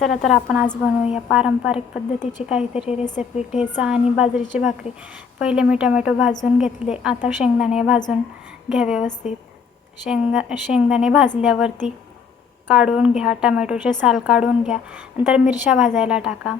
चला तर आपण आज बनवूया पारंपरिक पद्धतीची काहीतरी रेसिपी ठेचा आणि बाजरीची भाकरी. पहिले मी टमॅटो भाजून घेतले. आता शेंगदाणे भाजून घ्या व्यवस्थित. शेंगा शेंगदाणे भाजल्यावरती काढून घ्या. टमॅटोचे साल काढून घ्या. नंतर मिरच्या भाजायला टाका.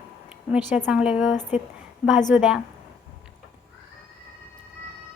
मिरच्या चांगल्या व्यवस्थित भाजू द्या.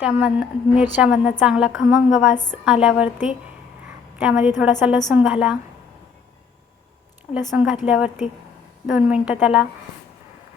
त्यामधनं मिरच्यामधनं चांगला खमंग वास आल्यावरती त्यामध्ये थोडासा लसूण घाला. लसूण घातल्यावरती दोन मिनटं त्याला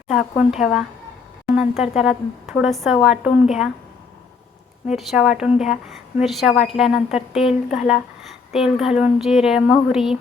झाकून ठेवा. नंतर त्याला थोडंसं वाटून घ्या. मिरच्या वाटून घ्या. मिरच्या वाटल्यानंतर तेल घाला. तेल घालून जिरे मोहरी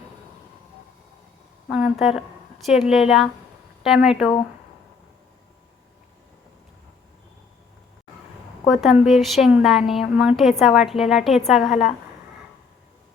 मग नंतर चिरलेला टमॅटो कोथिंबीर शेंगदाणे मग ठेचा वाटलेला ठेचा घाला.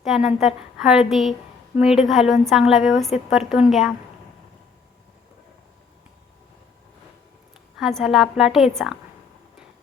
त्यानंतर हळदी मीठ घालून चांगला व्यवस्थित परतून घ्या. हा झाला आपला ठेचा.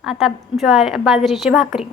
आता ज्वार बाजरीची भाकरी.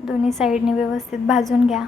दोन्ही साईडने व्यवस्थित भाजून घ्या.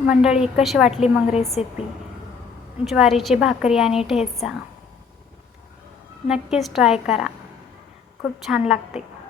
मंडळी कशी वाटली मग रेसिपी ज्वारीची भाकरी आणि ठेचा. नक्कीच ट्राय करा. खूप छान लागते.